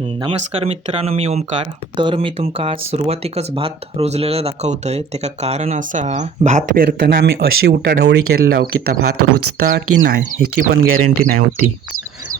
नमस्कार मित्रांनो मी ओमकार. तर मी तुमका आज सुरुवातीकच भात रुजलेला दाखवतोय. त्याका कारण असा भात पेरताना आम्ही अशी उटाढवळी केलेला आहो की त्या भात रुजता की नाही ह्याची पण गॅरंटी नाही होती.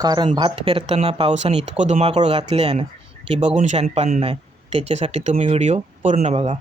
कारण भात पेरताना पावसाने इतकं धुमाकूळ घातल्यानं की बघून शानपान नाही. त्याच्यासाठी तुम्ही व्हिडिओ पूर्ण बघा.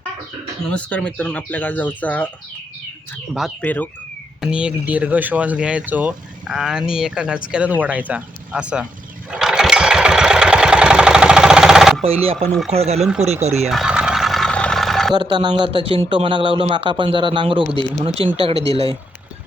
नमस्कार मित्रांनो आपल्या गावचा भात पेरूक. आणि एक दीर्घ श्वास घ्यायचो आणि एका घाचक्यातच ओढायचा असा. पहिली आपण उखळ घालून पुरी करूया. करता नांगरता चिंटू म्हणाक लागलो माका पण जरा नांगरूक दे म्हणून चिंट्याकडे दिलं आहे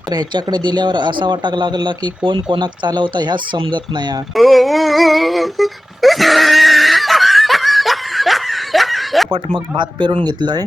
तर ह्याच्याकडे दिल्यावर असा वाटाक लागला की कोण कोणाक चालवता ह्याच समजत नाही पट मग भात पेरून घेतलाय.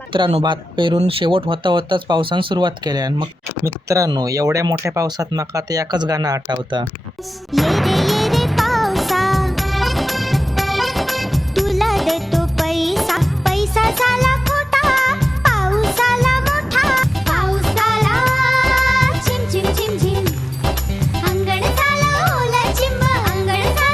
मित्रांनो भात पेरून शेवट होता होताच पावसानं सुरुवात केल्या मग मित्रांनो एवढ्या मोठ्या पावसात माका ते एकच गाणं आठवतं.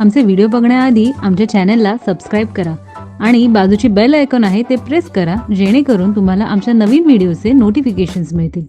आमचे व्हिडिओ बघण्याआधी आमच्या चॅनलला सबस्क्राईब करा आणि बाजूची बेल आयकॉन आहे ते प्रेस करा जेणेकरून तुम्हाला आमच्या नवीन व्हिडिओचे नोटिफिकेशन्स मिळतील.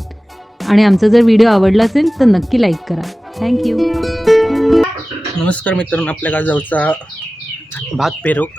आणि आमचा जर व्हिडिओ आवडला असेल तर नक्की लाईक करा. थँक्यू नमस्कार मित्रांनो आपल्या गावचा भात पेरूक.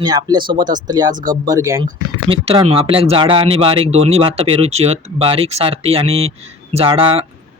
आणि आपल्यासोबत असतली आज गब्बर गँग. मित्रांनो आपल्या जाडा आणि बारीक दोन्ही भात पेरूची आहेत बारीक सारथी आणि जाडा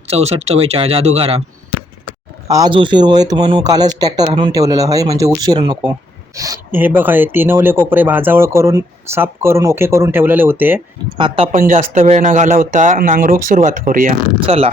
चौसष्ट चव्वेचाळीस जादूगारा. आज उशीर होईत म्हणून कालच ट्रॅक्टर आणून ठेवलेलं आहे म्हणजे उशीर नको. हे बघ आहे तिनवले कोपरे भाजावळ करून साफ करून ओके करून ठेवलेले होते. आता पण जास्त वेळ न घालवता नांगरूक सुरुवात करूया. चला.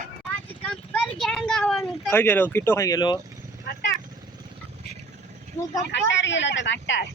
काय गेलो? किटो गेलो गट्टार गेलो होता गट्टार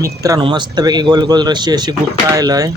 मित्रांनो मस्तपैकी गोल गोल रशी अशी गुट्टाळलं आहे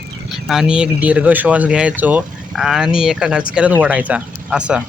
आणि एक दीर्घ श्वास घ्यायचो आणि एका घाचक्यालाच ओढायचा असा.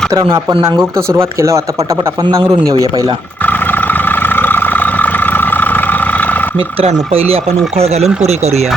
मित्रांनो आपण नांगरूक तर सुरुवात केलं आता पटापट आपण नांगरून घेऊया पहिला. मित्रांनो पहिली आपण उखळ घालून पुरी करूया.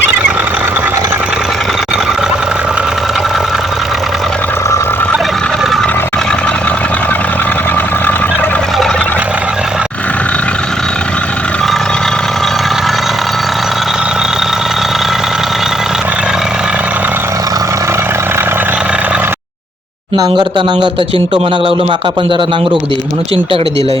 नांगरता नांगरता चिंटो म्हणाक लागलो माका पण जरा नांगरूक दे म्हणून चिंट्याकडे दिलंय.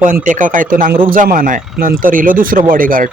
पण तेका काय तो नांगरूक जमा नाही नंतर इलो दुसरं बॉडीगार्ड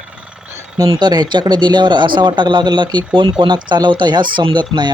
नंतर ह्याच्याकडे दिल्यावर असा वाटाक लागला की कोण कोणाक चालवता ह्याच समजत नाही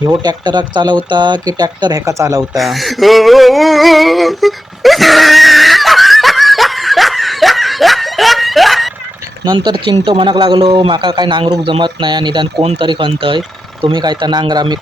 ह्यो ट्रॅक्टराक चालवता की ट्रॅक्टर ह्याका चालवता? नंतर चिंटो म्हणाक लागलो माका काय नांगरूक जमत नाही निदान कोण तरी खंतय. तुम्ही काय तर नांगरा मी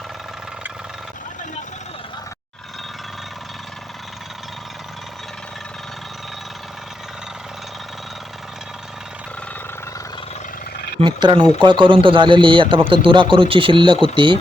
मित्रांनो उकळ करून तर झालेली आता फक्त दुरा करूची शिल्लक होती.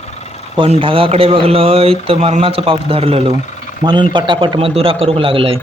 पण ढगाकडे बघलंय तर मरणाचं पाऊस धरलेलो. म्हणून पटापट मग दुरा करूक लागलंय.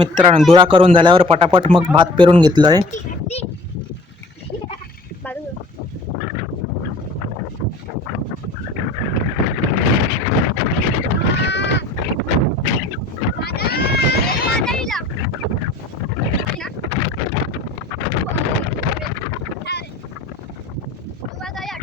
मित्रांनो दुरा करून झाल्यावर पटापट मग भात पेरून घेतलंय.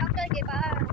आहे के पास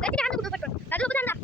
त्याची काय पटकन राजू उभं थांब ना.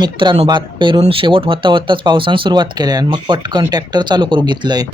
मित्रांनो भात पेरून शेवट होता होताच पावसानं सुरुवात केली आणि मग पटकन ट्रॅक्टर चालू करू घेतलंय.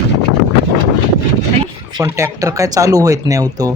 पण ट्रॅक्टर काय चालू होत नाही होतो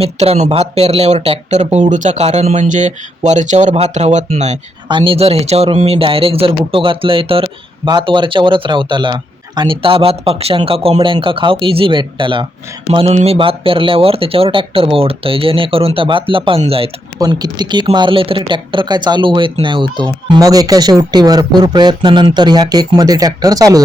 मित्रांनो भात पेरल्यावर ट्रॅक्टर पोहडूचा कारण म्हणजे वरच्यावर भात राहत नाही. आणि जर ह्याच्यावर मी डायरेक्ट जर गुट्टो घातलंय तर भात वरच्यावरच रावताला आणि ता भात पक्ष्यांका कोंबड्यांका खाऊक इझी भेटताला. म्हणून मी भात पेरल्यावर त्याच्यावर ट्रॅक्टर भोवडतोय जेणेकरून त्या भात लपान जायत. पण किती किक मारले तरी ट्रॅक्टर काय चालू होत नाही होतो मग एका शेवटी भरपूर प्रयत्नानंतर ह्या केकमध्ये ट्रॅक्टर चालू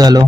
झालो.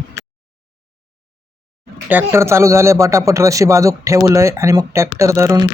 ट्रॅक्टर चालू झाले बटापट रशी बाजूक ठेवलंय आणि मग ट्रॅक्टर धरून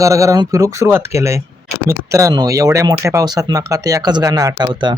गरगरानं फिरूक सुरुवात केलंय. मित्रांनो एवढ्या मोठ्या पावसात माका ते एकच गाणं आठवता.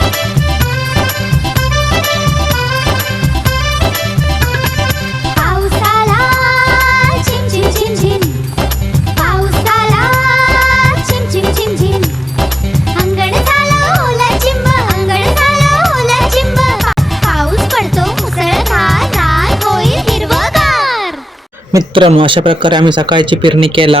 मित्रांनो अशा प्रकारे आम्ही सकाळची पेरणी केला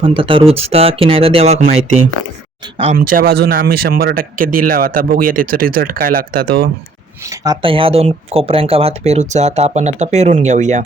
पण आता रुचता की नाही तर देवाक माहिती. आमच्या बाजूने आम्ही शंभर टक्के दिला आता बघूया त्याचा रिझल्ट काय लागता तो हो. आता ह्या दोन कोपऱ्यांका भात पेरूचा आता आपण आता पेरून घेऊया.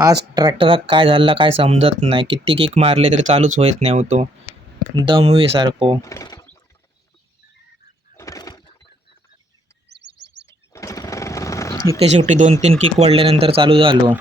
आज ट्रॅक्टरात काय झालं काय समजत नाही. किती किक मारले तरी चालूच होत नाही होतो दमवी सारखो. इथे शेवटी दोन तीन किक वाढल्यानंतर चालू झालो.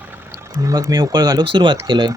मग मी उकळ घालूक सुरुवात केलं आहे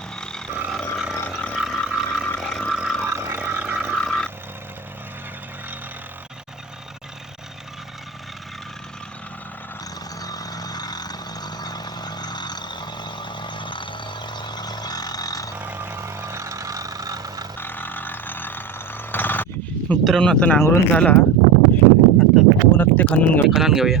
मित्रांनो आता नांगरून झाला. आता पूर्ण ते खणून घेऊ खणून घेऊया.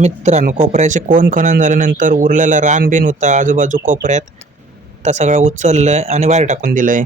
मित्रांनो कोपऱ्याचे कोण खनन झाल्यानंतर उरलेला रान बिन होता. आजूबाजू कोपऱ्यात त्या सगळा उचललं उचललंय आणि बाहेर टाकून दिलंय.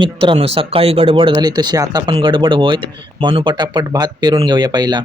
मित्रांनो सकाळी गडबड झाली तशी आता पण गडबड होत. म्हणून पटापट भात पेरून घेऊया पहिला.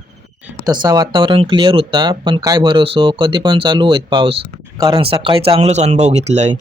तसा वातावरण क्लिअर होता पण काय भरोसो? कधी पण चालू होईत पाऊस. कारण सकाळी चांगलाच अनुभव घेतलाय.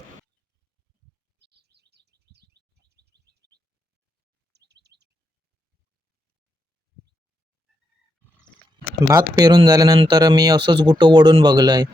भात पेरून झाल्यानंतर मी असंच गुटो ओढून बघलंय.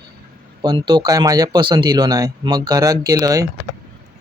पण तो काय माझ्या पसंत इलो नाही. मग घरात गेलोय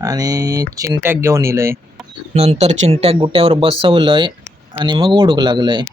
आणि चिंट्याक घेऊन येलंय नंतर चिंट्याक गुट्यावर बसवलंय आणि मग ओढूक लागलंय.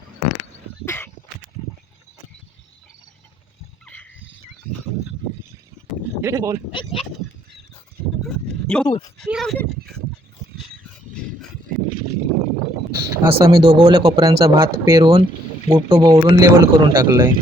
असा मी दोघवल्या कोपऱ्यांचा भात पेरून गुट्टू बोवडून लेवल करून टाकलंय.